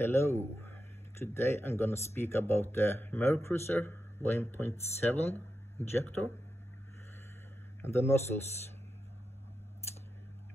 Hello, today I'm gonna speak about the Mercruiser 1.7 injector and the nozzles.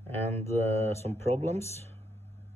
And uh, some problems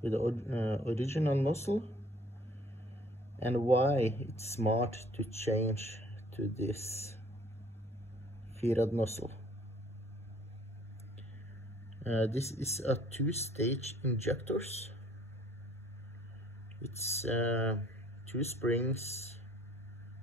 with the uh, original nozzle and why it's smart to change to this FIRAD nozzle. Uh, this is a two-stage injectors it's uh, two springs,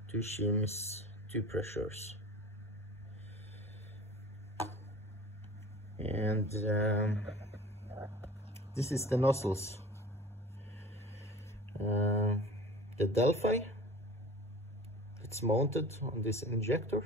two shims, two pressures. And um, this is the nozzles. Uh, the Delphi, it's mounted on this injector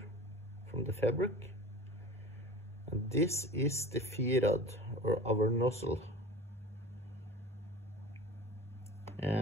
from the fabric. And this is the FIRAD or our nozzle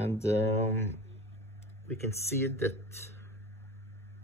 and um, we can see that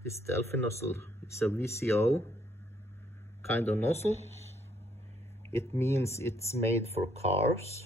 this Delphi nozzle is a VCO kind of nozzle. It means it's made for cars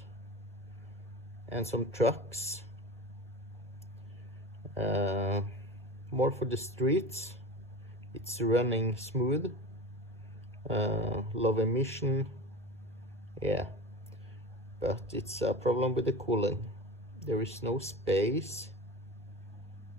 and some trucks uh, more for the streets. It's running smooth uh, low emission. Yeah but it's a problem with the cooling there is no space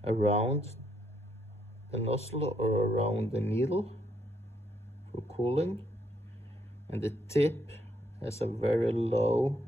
around the nozzle or around the needle for cooling. And the tip has a very low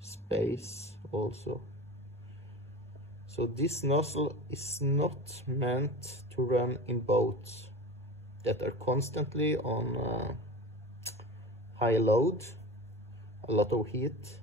space also. So this nozzle is not meant to run in boats that are constantly on uh, high load a lot of heat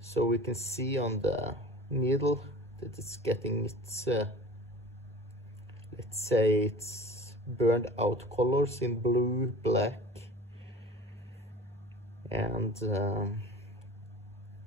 so we can see on the needle that it's getting its uh, let's say it's burned out colors in blue black. And um,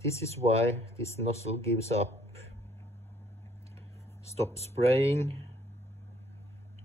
this is why this nozzle gives up. Stop spraying.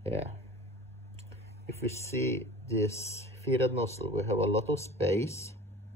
Yeah. If we see this FIRAD nozzle we have a lot of space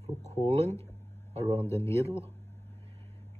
for cooling around the needle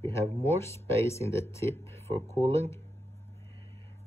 we have more space in the tip for cooling.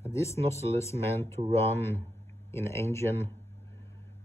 This nozzle is meant to run in engine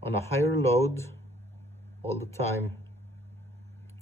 on a higher load all the time.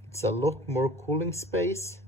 It's a lot more cooling space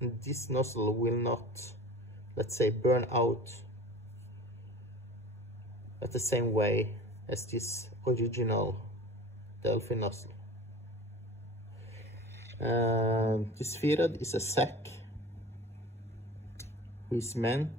and this nozzle will not, let's say, burn out at the same way as this original Delphi nozzle. Uh, this FIRAD is a SAC. Who is meant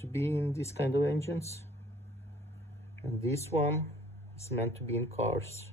to be in this kind of engines. And this one is meant to be in cars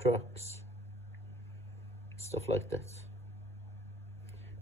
trucks stuff like that.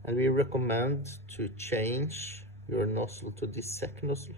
And we recommend to change your nozzle to this SAC nozzle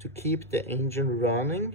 to keep the engine running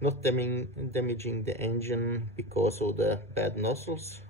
not damaging, damaging the engine because of the bad nozzles.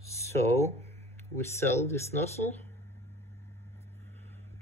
So we sell this nozzle.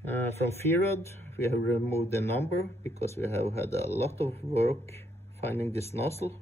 Uh, from FIRAD we have removed the number because we have had a lot of work finding this nozzle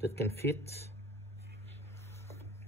that can fit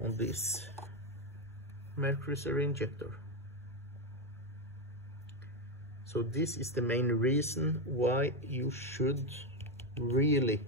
on this Mercruiser injector. So this is the main reason why you should really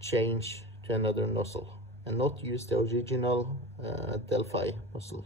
change to another nozzle and not use the original uh, Delphi nozzle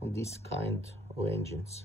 on this kind of engines.